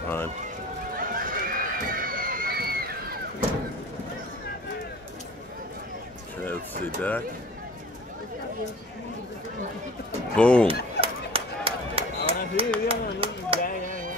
behind. Okay, let's see Dak. Boom.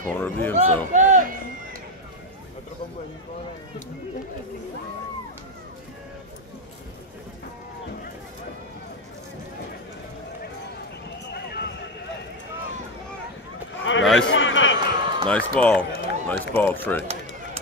Corner of the end zone. Nice. Nice ball. Nice ball, Trey.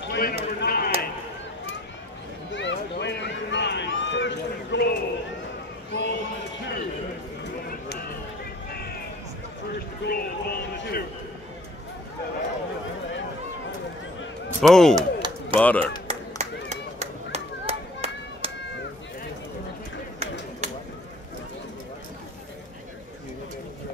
Play number nine. Play number nine. First and goal. Two. First goal. Two. Boom. Butter.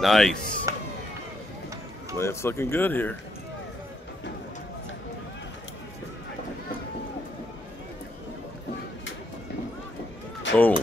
Nice. Lance looking good here. Boom.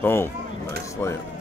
Boom. Nice slam.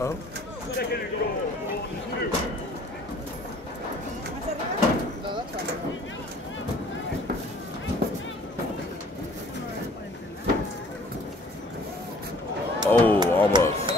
Uh-oh. Oh, almost.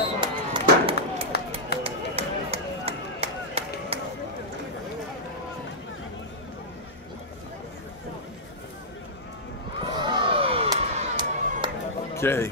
Okay,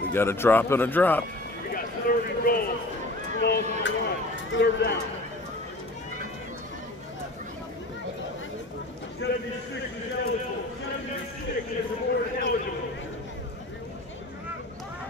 we got a drop and a drop. We got third and goal. Ball's on the line. Third down. 76 is eligible. 76 is award eligible.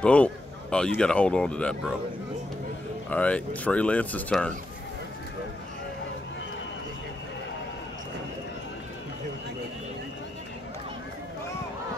Boom. Oh, you got to hold on to that, bro. All right, Trey Lance's turn.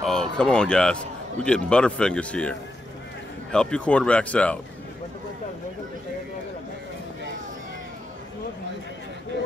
Oh, come on, guys. We're getting butterfingers here. Help your quarterbacks out. Fourth and goal. Ball's on the one. Fourth and goal.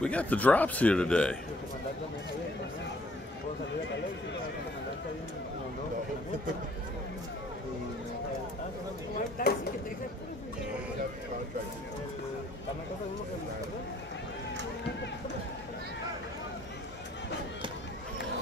We got the drops here today.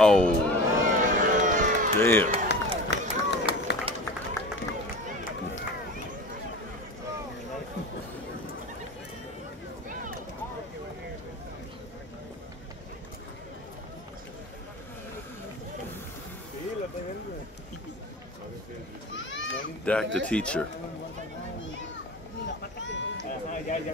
Oh, damn. Dak the teacher.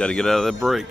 Got to get out of that break.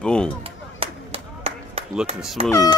Boom. Looking smooth.